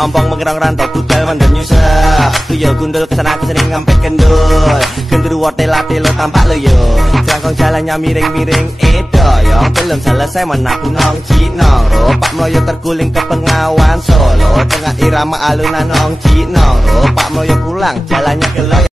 ompong mengerang rantau tutel mandem nyusah Tuyo gundul ke sana ke sini ngampet kendul. Gendur wortel lati lo tampak lo yo. Jangkong jalannya miring-miring edo yo. Belum selesai menaku nong cinong ro Pak Mloyo terguling ke pengawan solo. Tengah irama alunan nong cinong Pak Mloyo pulang jalannya ke loyo